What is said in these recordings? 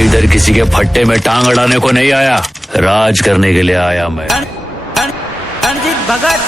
मैं इधर किसी के फट्टे में टांग अड़ाने को नहीं आया। राज करने के लिए आया मैं। अन, भगत।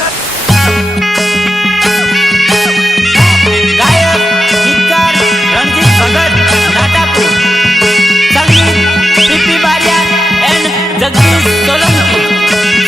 जगदीश भगत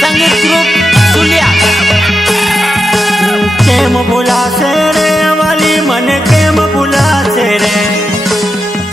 संगीत ग्रुप सुलिया।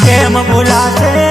કેમ ભૂલાશે રે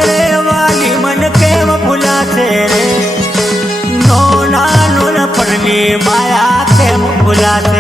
hablarte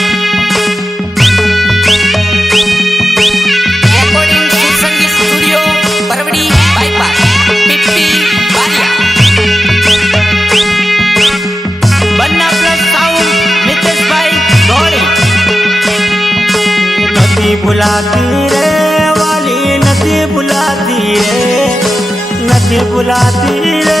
ભૂલાતી રે,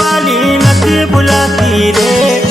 વાલી નથી ભૂલાતી રે.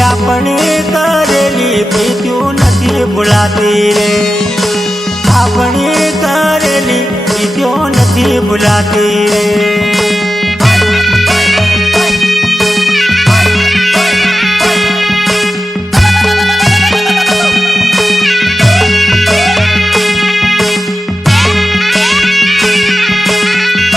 આપણે કરેલી પ્રીત્યું નથી ભૂલાતી રે. આપણે કરેલી પ્રીત્યો નથી ભૂલાતી રે.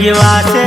योग्यवास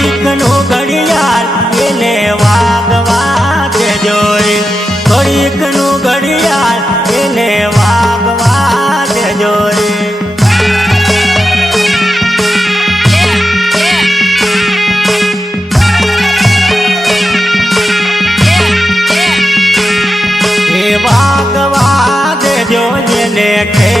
care.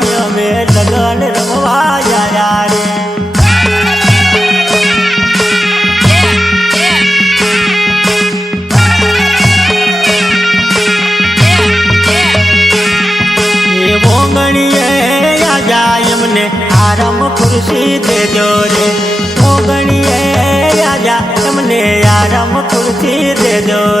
করছি রে জোর।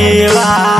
કેવા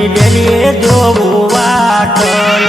મારી બેલીએ જોવું વાટલ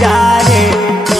જારે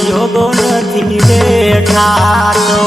યોગો નથી બેઠાતો.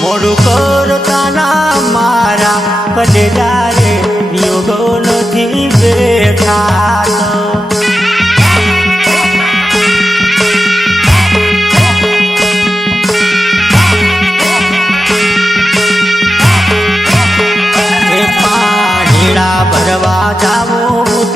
મોડું કરતાના મારા કદે જારે યોગો નથી બેઠાતો.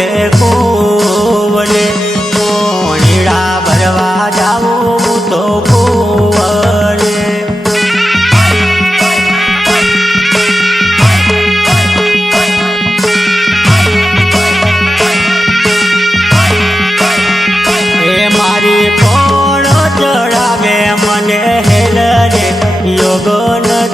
જાવું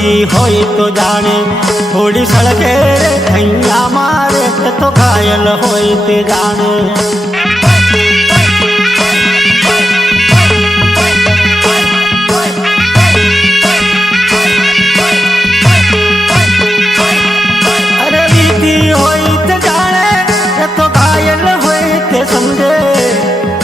તો હોય તો જાણે. થોડી સળગે અહીંયા મારે તો ઘાયલ હોય તે જાણે. હોય તે સમજે.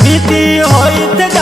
બીતી હોય તે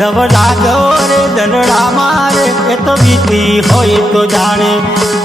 દવ લાગો રે દલડા મારે એ તો બીતી હોય તો જાણે.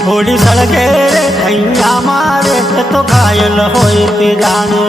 હોળી સળગે રે અહીંયા મારે એ તો ઘાયલ હોય તે જાણે.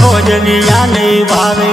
ભોજનિયા નહીં ભાવે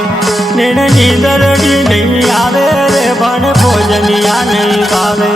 નિર્ણય નીંદરડી નહીં આવે રે ભાણ ભોજનિયા નહીં ભાવે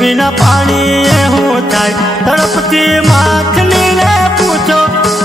વિના પાણી હું થાય તળપતિ માથલી રે પૂછો,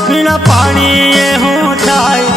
વિના પાણી હું થાય?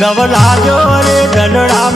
ગવલાજો રે દલડા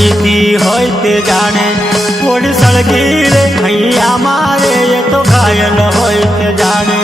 બીતી હોય તે જાણે. કોડ સળગી રે, અહીંયા મારે એ તો ઘાયલ હોય તે જાણે.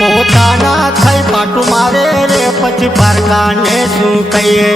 પોતાના થઈ પાટું મારે રે, પછી પારકાને શું કહીએ?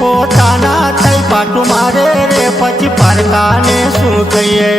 પોતાના થઈ પાટું મારે રે, પછી પારકાને શું કહીએ?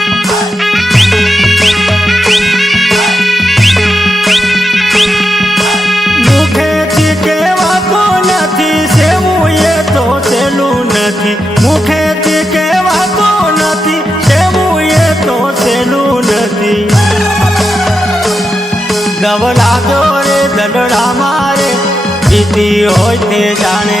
હોય તે જાણે.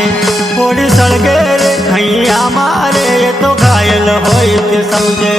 થોડી સળગે રે, અહીંયા મારે તો ઘાયલ હોય તે સમજે.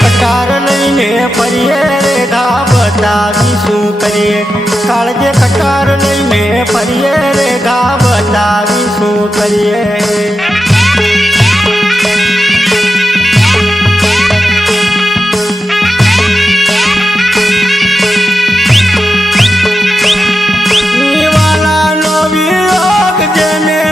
કટાર લઈને ફરીએ રે, ઘા શું કરીએ. કાળજે કટાર લઈને ફરીએ રે, ઘા બતાવી શું કરીએ.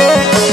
છે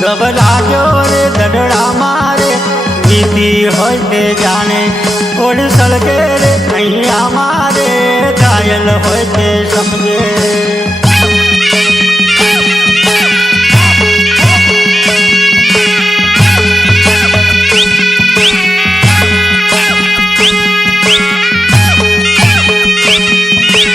ગભરાજો રે દડડા મારે નીતિ હોય તે જાણે. કોણ સળગે રે, અહીંયા મારે, ઘાયલ હોય તે સમજે.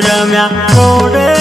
રમ્યા ઘોડે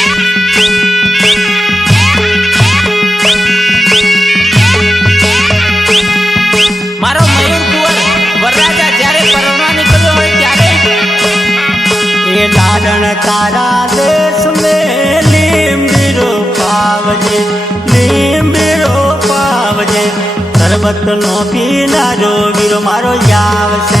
શરબતનો પીનારો વીરો મારો આવશે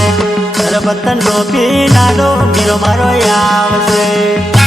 શરબતનો પીનારો વીરો મારો આવશે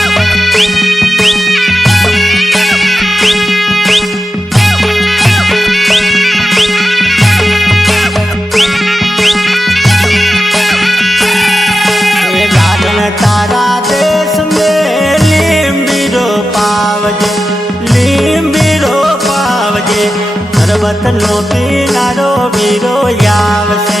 પર્વતનો કિનારો વીરો આવશે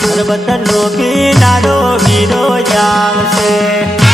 પર્વતનો કિનારો વીરો આવશે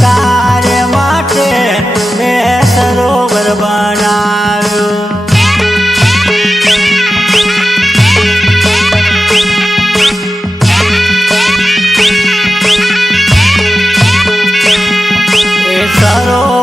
તારે માટે મેં સરોવર બનાવ્યું. સરોવર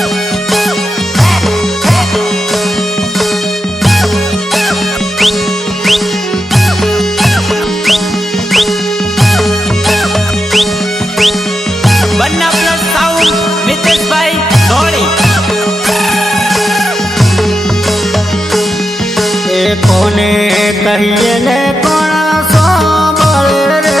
કોને કહીએ ને કોણ સાંભળે રે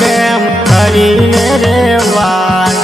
કેમ કરીને રે વાત.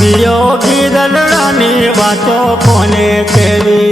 વિયોગી દલડાની વાતો કોને કેવી?